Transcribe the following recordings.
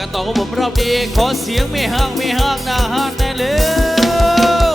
กันต่อของผมรอบนี้ขอเสียงไม่ห้างไม่ห้างน้าห้างแน่เร็ว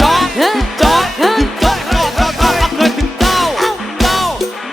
จอดจอดจอดจอดจอดจอดเคยถึงเต้าเต้า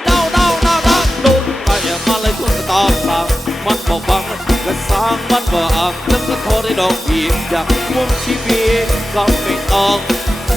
เต้าเต้าเต้าเต้าโดนไปอย่ามาเลยคุณตามสั่งมันบอกบังก็สร้างมันว่าอ่างแล้วก็โทษได้ดอกอีกอยากมุ่งชีวิตก็ไม่ต้อง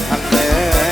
ทันแล้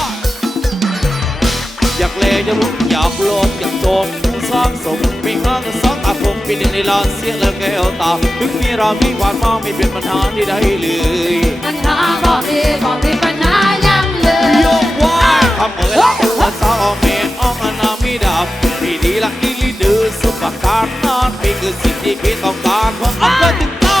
อยากเลอยากรู้อยากโลภอยากโจมสร้างสมไม่ห้างสองอาผมเป็นหนึ่งในล้านเสียงแล้วแก้วตาถึงมีเรามีความมองไม่เป็นปัญหาที่ใดเลยปัญหาบอกดีบอกมีปัญหายังเลยโยกว่าทำเอ๋ยละหัวสาวเมย์อ้อมอนามีดับดีดีละดีลีดื้อสุปการนอนให้คือสิ่งที่คิดต้องการเพราะอัพเกิดถึงเต้า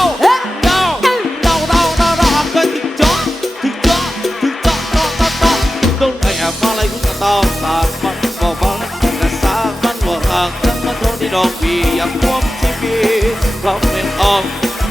เต้าเต้าเต้าเต้าเต้าอัพเกิดถึงจ๊อกถึงจ๊อกถึงจ๊อกจ๊อกจ๊อกจ๊อกโดนไอ้แอบมาอะไรกูก็ต้องสามมัน บอกฟังแต่สามมันบอกห่างทั้งมาโทษที่ดอกบีอยากควบชีวิตเราเป็นอ้อม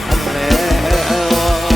อันแล้ว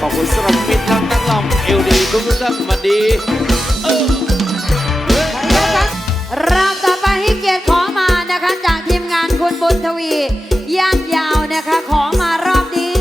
ขอบคุณสำหรับมิตรทั้งนักลำเอลดีทุกท่านมาดีเออราต่อไปให้เกียรติขอมานะคะ จากทีมงานคุณบุญทวีย่านยาวนะคะขอมารอบนี้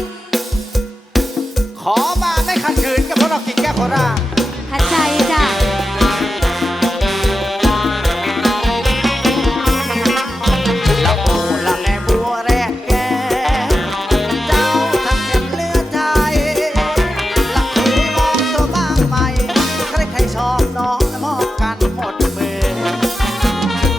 ขอมาไม่ขัดขืนกับพวกเรากินแก้วโคราช ขัดใจจ้ะ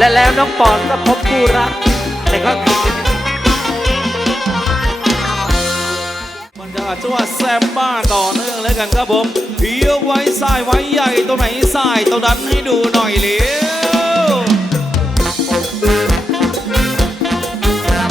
และแล้วน้องปอนก็พบคู่รักในครั้งนี้บรรยากาศจังหวัดแซมบ้าต่อเนื่องแล้วกันครับผมเพียวไว้สายไว้ใหญ่ตัวไหนสายตัวนั้นให้ดูหน่อยเร็ว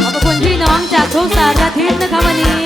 ขอบพระคุณพี่น้องจากทุกสารทิศนะคะวันนี้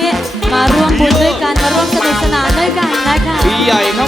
มาร่วมบุญด้วยกันมาร่วมสนุกสนานด้วยกันนะคะ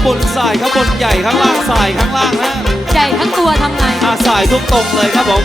บนสายข้างบนใหญ่ข้างล่างสายข้างล่างฮะใหญ่ทั้งตัวทำไงอาสายทุกตรงเลยครับผม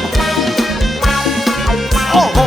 ขโอ้โห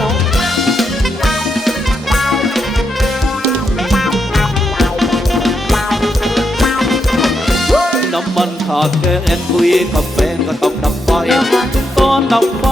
น้ำมันขาดแคลนคุยกับแฟนก็ต้องดับไฟเดี๋ยวค่ะตอนดับไฟ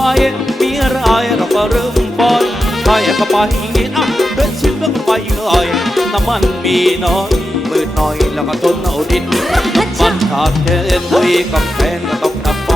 มีอะไรเราก็เริ่มปล่อย ไฟเข้าไปอีกนิดอะเดินชิมแล้วก็ไปอีกหน่อยน้ำมันมีน้อยเปิดหน่อยแล้วก็ทนเอาดินน้ำมันขาดแคลนคุยกับแฟนก็ต้องดับไฟ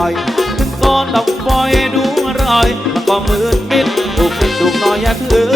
ถึงตอนดับไฟดูอะไรมันก็มืดมิดถูกนิดถูกน้อยอย่าถือ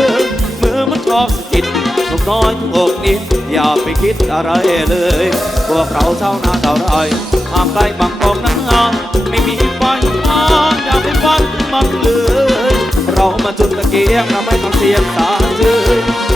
มือมันชอบสะกิดถูกน้อยถูกอกนิดอย่าไปคิดอะไรเลยพวกเราเช่านาเท่าไรห่างไกลบางกอกนั้นงามไม่มีไฟฟ้าอย่าไปฟังถึงมันเลย เรามาจุดตะเกียงเราไม่ต้องเสียงสาชื่อ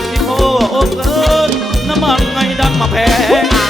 ที่โอ้โอ้เกินน้ำมันไงดันมาแพ้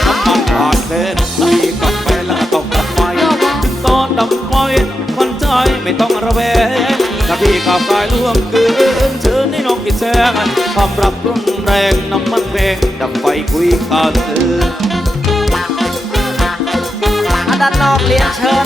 น้ำมันขาดแคลนคุยกับแฟนแล้วก็ต้องดับไฟถึงตอนดับไฟควันใจไม่ต้องระแวงถ้าพี่กับกายล่วงเกินเชิญให้น้องกินแซงความรักรุนแรงน้ำมันแพงดับไฟคุยกันเอออันด้านนอกเรียนเชิญ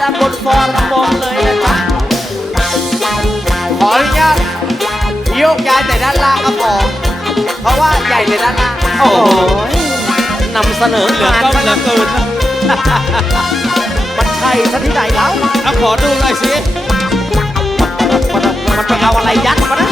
ด้านบนฟอร์ระบงเลยนะครับ ขออนุญาตโยกย้ายแต่ด้านล่างก็พอเพราะว่าใหญ่แต่ด้านล่างโอ้โหนำเสนอเหลืองานก็ซะเหลือเกินนะมันใช่ซะที่ไหนแล้วอะขอดูหน่อยสิมันไปเอาอะไรยัดมานะ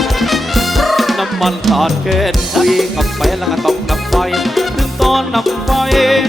น้ำมันขาดเกณฑ์คุยกับแฟนแล้วก็ต้องดับไฟถึง ตอนดับไฟ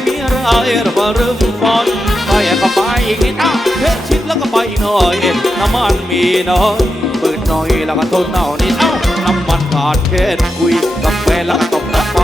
มีอะไรราก็เริ่มฟอนไปก็ไปอีกนิดอ้าวเฮ้ชิดแล้วก็ไปหน่อยน้ำมันมีน้อยเปิดหน่อยแล้วก็ทนเอานิดเอ้าน้ำมันขาดเกณฑ์คุยกับแฟนแล้วก็ต้องดับไฟ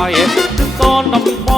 ถึงตอนดับไฟ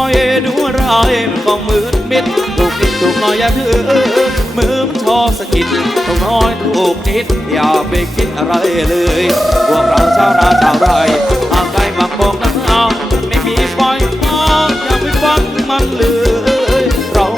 ดูอะไรมันก็มืดมิดถูกนิดถูกหน่อยอย่าถือมือมันชอบสะกิดถูกน้อยถูกนิดอย่าไปคิดอะไรเลยพวกเราชาวนาชาวไร่ห่างไกลบางบอกนั้นเอา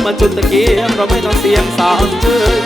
มาจุดตะเกียงเราไม่ต้องเสียงสาวเลย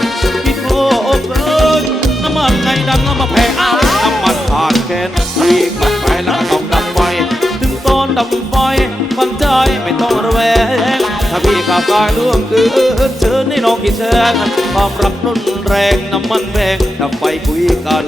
คิดโอ้เกินน้ำมันไงดังแล้วมาแพ้อ้าน้ำมันขาดแคลนรีบกลับไปแล้วก็ต้องดับไฟถึงตอนดับไฟฟันใจไม่ต้องระแวงถ้าพี่ขาดกายล่วงเกินเชิญให้น้องกินแชงความรักรุนแรงน้ำมันแพงดับไฟคุยกัน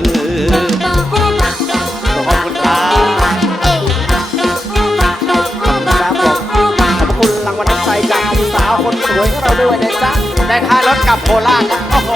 ได้ค่ารถกลับโคราชนะโอ้โห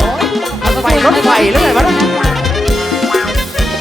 ไปรถไฟหรือไงวะเนี่ย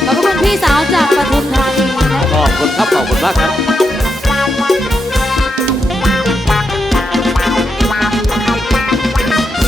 ขอบคุณพี่สาวจากปทุมธานีนะคะขอบคุณครับขอบคุณมากครับ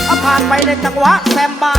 เอาผ่านไปในจังหวะแซมบ้า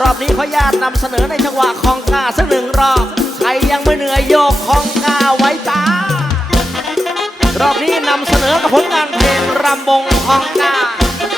รอบนี้ขออนุญาตนำเสนอในจังหวะของกาสักหนึ่งรอบใครยังไม่เหนื่อยโยกของกาไว้จ้ารอบนี้นำเสนอกับผลงานเพลงรำวงของกา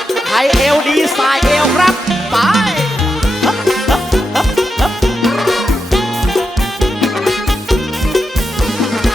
ไทยเอลดีสายเอลครับ ไป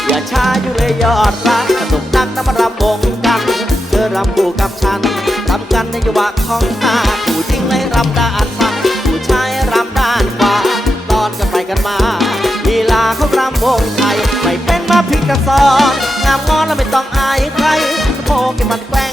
อย่าช้าอยู่เลยยอดรักสนุกนักนะมารำวงกันเธอรำคู่กับฉันทำกันในจังหวะของตาผู้หญิงเลยรำด้านซ้ายผู้ชายรำด้านขวาตอนกันไปกันมาลีลาเขารำวงไทยไม่เป็นมาพิกกระสอนงามงอนแล้วไม่ต้องอายใครสะโพกให้มันแกว่ง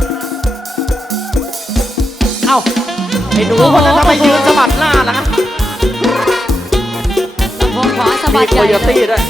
อ้าไอ้หนูคนนั้นทำไมยืนสะบัดหน้าล่ะลำโพงขวาสะบัมีดโคใหญ่โยตี้ด้วย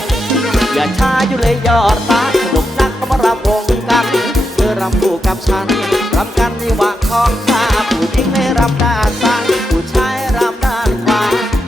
อย่าช้าอยู่เลยยอดรักสนุกนักก็มารำวงกันเธอรำคู่กับฉันรำกันในว่าของข้าผู้หญิงในรำด้านซ้ายผู้ชายรำด้านขวา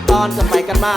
ตอนกันไปกันมา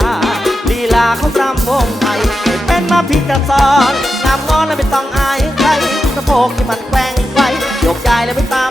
ลีลาเขารำวงไทยไม่เป็นมาพิกสอนงามงอนและไม่ต้องอายใครสะโพกที่มันแกว่งไว้โยกย้ายและไม่ตา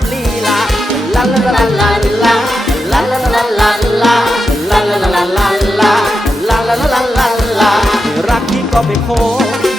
รักพี่ก็ไม่โค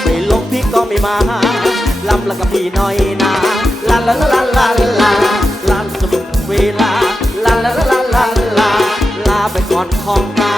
ไม่ลงพี่ก็ไม่มาลำล้วกับพี่หน่อยนะลาลาลาลาลาลาลาสนุกเวลาลาลาลาลาลาลาลาไปก่อนของตา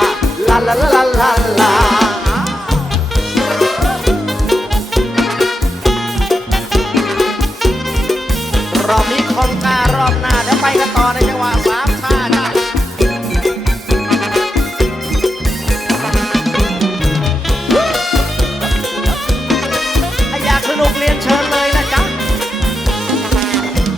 ลาลาลาลาลาลา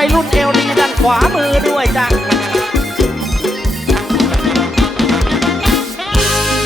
วัยรุ่นเอลดีด้านขวามือด้วยจ้ะ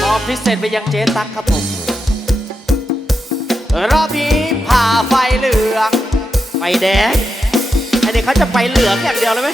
มอบพิเศษไปยังเจ๊ตั๊กครับผม รอบนี้ผ่าไฟเหลือง ไฟแดงไอเด็กเขาจะไปเหลืองอย่างเดียวเลยไหม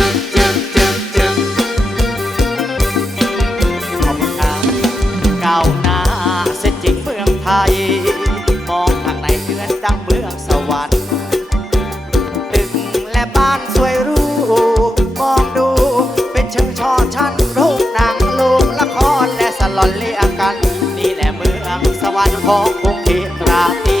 ของกรุงเทพราตรี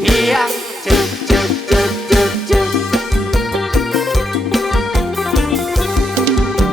เพียงจึงจึงจึงจึงจึง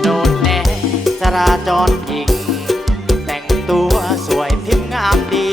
โดนแน่จราจรหญิง แต่งตัวสวยพิมพ์งามดี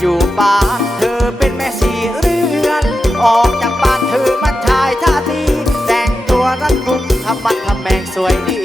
อยู่บ้านเธอเป็นแม่สีเรือน ออกจากบ้านเธอมันชายท่าทีแต่งตัวรัดกุมทำมันทำแมงสวยดี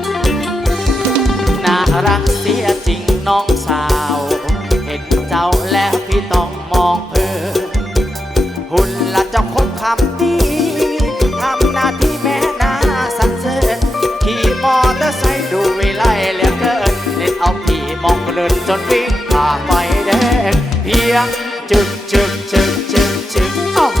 เพียงจึกจึกจึกจึกจึกโอ้โห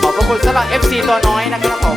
ขอบพระคุณสำหรับ FC ตัวน้อยนะครับผม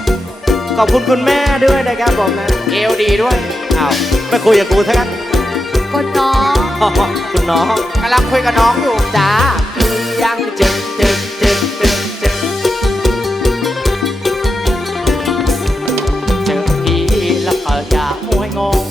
ขอบคุณคุณแม่ด้วยนะครับผมนะเอลดีด้วยอ้าวไม่คุยกับกูทั้งนั้นคนน้องคุณน้องกำลังคุยกับน้องอยู่จ้ายังจึงจึงจึงจึงจึงเจอพี่แล้วก็อยากมวยงงบอกตรงๆ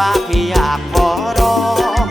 ว่าพี่อยากขอร้อง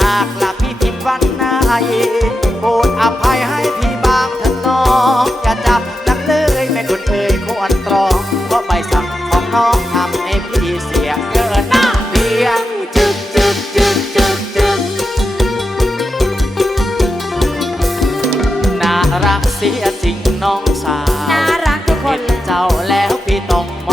หากหลับพี่ผิดวันไหนโปรดอภัยให้พี่บางเถาน้องอย่าจับนักเลยแม่คนเอ่ยควรตรอง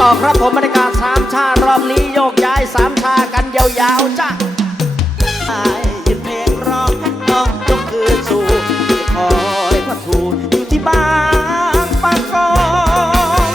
ต่อครับผมบรรยากาศสามชารอบนี้โยกย้ายสามชากันยาวๆจ้ะยินเพลงร้องน้องยกคืนสู่คอยพัทูอยู่ที่บ้านปากกอง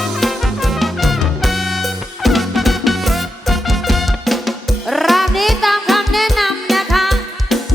รอบนี้ตามคำแนะนำนะคะ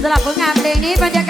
สำหรับผลงานเพลงนี้บรรยากาศ